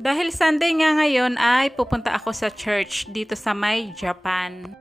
Dahil Sunday nga ngayon ay pupunta ako sa church dito sa may Japan.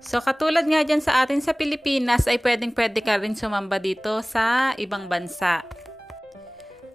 So katulad nga dyan sa atin sa Pilipinas ay pwedeng pwede ka rin sumamba dito sa ibang bansa.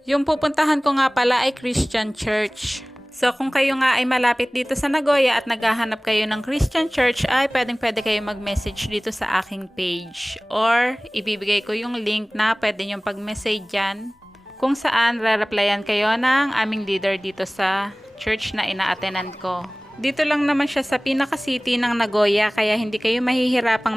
Yung pupuntahan ko nga pala ay Christian Church. So kung kayo nga ay malapit dito sa Nagoya at naghahanap kayo ng Christian Church ay pwedeng pwede kayo mag-message dito sa aking page. Or ibibigay ko yung link na pwede nyo pag-message dyan kung saan re-replyan kayo ng aming leader dito sa church na ina-attenan ko. Dito lang naman siya sa pinaka-city ng Nagoya kaya hindi kayo mahihirapang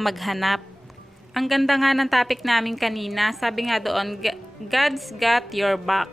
maghanap. Ang ganda nga ng topic namin kanina, sabi nga doon, "G- God's got your back.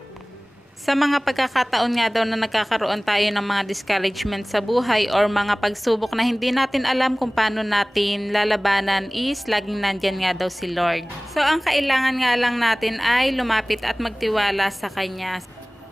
Sa mga pagkakataon nga daw na nagkakaroon tayo ng mga discouragement sa buhay or mga pagsubok na hindi natin alam kung paano natin lalabanan is laging nandyan nga daw si Lord. So ang kailangan nga lang natin ay lumapit at magtiwala sa Kanya.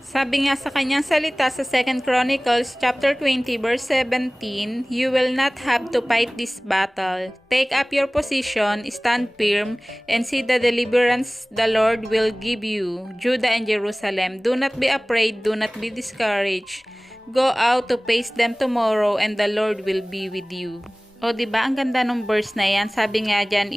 Sabi nga sa kanyang salita sa 2 Chronicles chapter 20 verse 17, You will not have to fight this battle. Take up your position, stand firm, and see the deliverance the Lord will give you, Judah and Jerusalem. Do not be afraid, do not be discouraged. Go out to face them tomorrow and the Lord will be with you. O di ba ang ganda ng verse na yan? Sabi nga diyan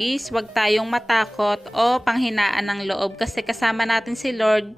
is wag tayong matakot o panghinaan ng loob kasi kasama natin si Lord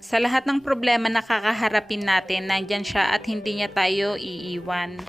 sa lahat ng problema na kakaharapin natin, nandyan siya at hindi niya tayo iiwan.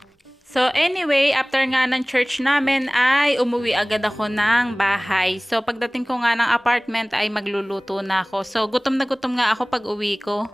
So anyway, after nga ng church namin ay umuwi agad ako ng bahay. So pagdating ko nga ng apartment ay magluluto na ako. So gutom na gutom nga ako pag uwi ko.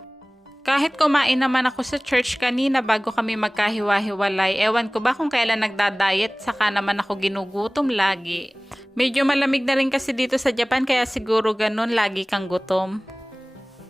Kahit kumain naman ako sa church kanina bago kami magkahiwa-hiwalay, ewan ko ba kung kailan nagda-diet, saka naman ako ginugutom lagi. Medyo malamig na rin kasi dito sa Japan kaya siguro ganun lagi kang gutom.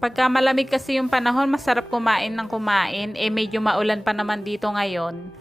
Pagka malamig kasi yung panahon, masarap kumain ng kumain. Eh, medyo maulan pa naman dito ngayon.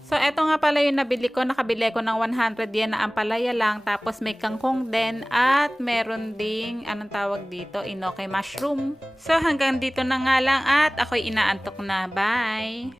So, eto nga pala yung nabili ko. Nakabili ko ng 100 yen na ampalaya lang. Tapos may kangkong din. At meron ding, anong tawag dito? Inoke mushroom. So, hanggang dito na nga lang. At ako'y inaantok na. Bye!